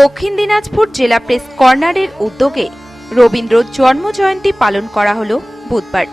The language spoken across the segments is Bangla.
দক্ষিণ দিনাজপুর জেলা প্রেস কর্নারের উদ্যোগে রবীন্দ্র জন্মজয়ন্তী পালন করা হল বুধবার।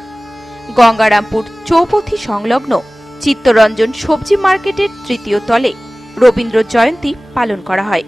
গঙ্গারামপুর চৌপথি সংলগ্ন চিত্তরঞ্জন সবজি মার্কেটের তৃতীয় তলে রবীন্দ্র জয়ন্তী পালন করা হয়।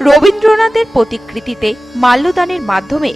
রবীন্দ্রনাথের প্রতিকৃতিতে মাল্যদানের মাধ্যমে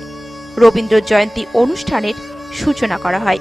রবীন্দ্র জয়ন্তী অনুষ্ঠানের সূচনা করা হয়।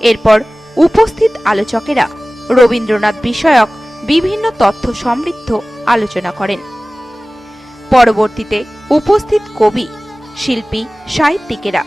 এরপর উপস্থিত আলোচকেরা রবীন্দ্রনাথ বিষয়ক বিভিন্ন তথ্য সমৃদ্ধ আলোচনা করেন। পরবর্তীতে উপস্থিত কবি, শিল্পী, সাহিত্যিকেরা,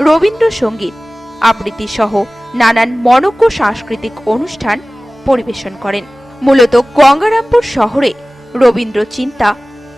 রবীন্দ্রসঙ্গীত আবৃত্তি সহ নানান মনজ্ঞ সাংস্কৃতিক অনুষ্ঠান পরিবেশন করেন। মূলত গঙ্গারামপুর শহরে রবীন্দ্র চিন্তা,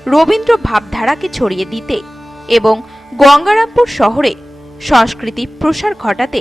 রবীন্দ্র ভাবধারাকে ছড়িয়ে দিতে এবং গঙ্গারামপুর শহরে সংস্কৃতি প্রসার ঘটাতে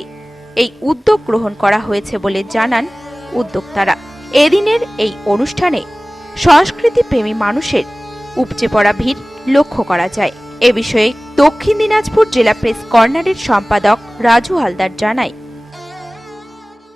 এই উদ্যোগ গ্রহণ করা হয়েছে বলে জানান উদ্যোক্তারা। এদিনের এই অনুষ্ঠানে সংস্কৃতি প্রেমী মানুষের উপচে পড়া ভিড় লক্ষ্য করা যায়। এ বিষয়ে দক্ষিণ দিনাজপুর জেলা প্রেস কর্নারের সম্পাদক রাজু হালদার জানায়।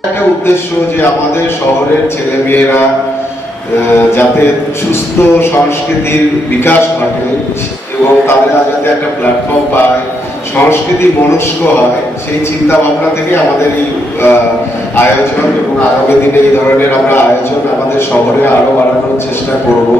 একটা উদ্দেশ্য যে আমাদের শহরের ছেলে মেয়েরা যাতে সুস্থ সংস্কৃতির বিকাশ ঘটে এবং তারা যাতে একটা প্ল্যাটফর্ম পায়, সংস্কৃতি মনস্ক হয়, সেই চিন্তা ভাবনা থেকে আমাদের এই আয়োজন এবং আগামী দিনে এই ধরনের আমরা আয়োজন আমাদের শহরে আরও বাড়ানোর চেষ্টা করব।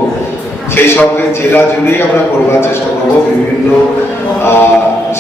সেই সঙ্গে জেলা জুড়েই আমরা করবার চেষ্টা করব। বিভিন্ন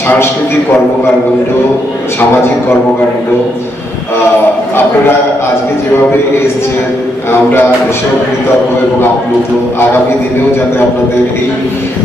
সাংস্কৃতিক কর্মকাণ্ড, সামাজিক কর্মকাণ্ড। আপনারা আজকে যেভাবে এসছেন, আমরা ভীষণ কৃতজ্ঞ এবং আপ্লুত। আগামী দিনেও যাতে আপনাদের এই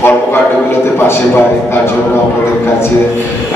কর্মকাণ্ডগুলোতে পাশে পায়, তার জন্য আপনাদের কাছে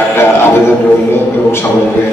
একটা আবেদন রইল এবং সবাইকে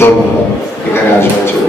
ধন্যবাদ। এখানে আসবার জন্য।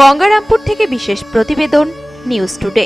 গঙ্গারামপুর থেকে বিশেষ প্রতিবেদন, নিউজ টুডে।